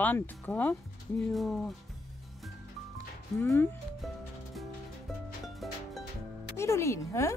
entspannt, gell? Ja. Hm? Fridolin, hä?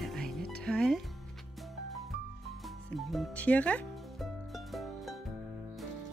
Der eine Teil sind Jungtiere.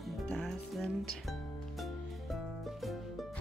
Und da sind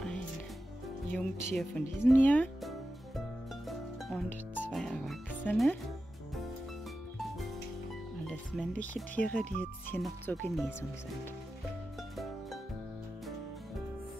ein Jungtier von diesem Jahr und zwei Erwachsene. Alles männliche Tiere, die jetzt hier noch zur Genesung sind.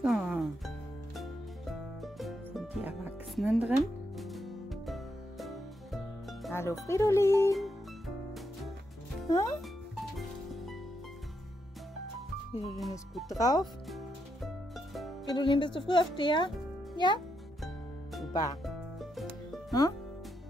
So. Sind die Erwachsenen drin? Hallo Fridolin. Ja? Fridolin ist gut drauf. Fridolin, bist du Frühaufsteher? Ja? Super. Ja?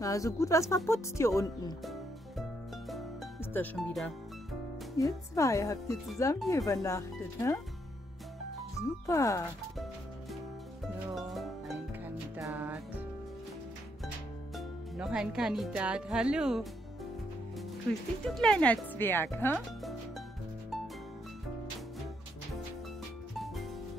Also gut was verputzt hier unten. Ist das schon wieder? Ihr zwei habt ihr zusammen hier übernachtet, hä? Super. Noch ein Kandidat. Hallo. Grüß dich, du kleiner Zwerg, hä?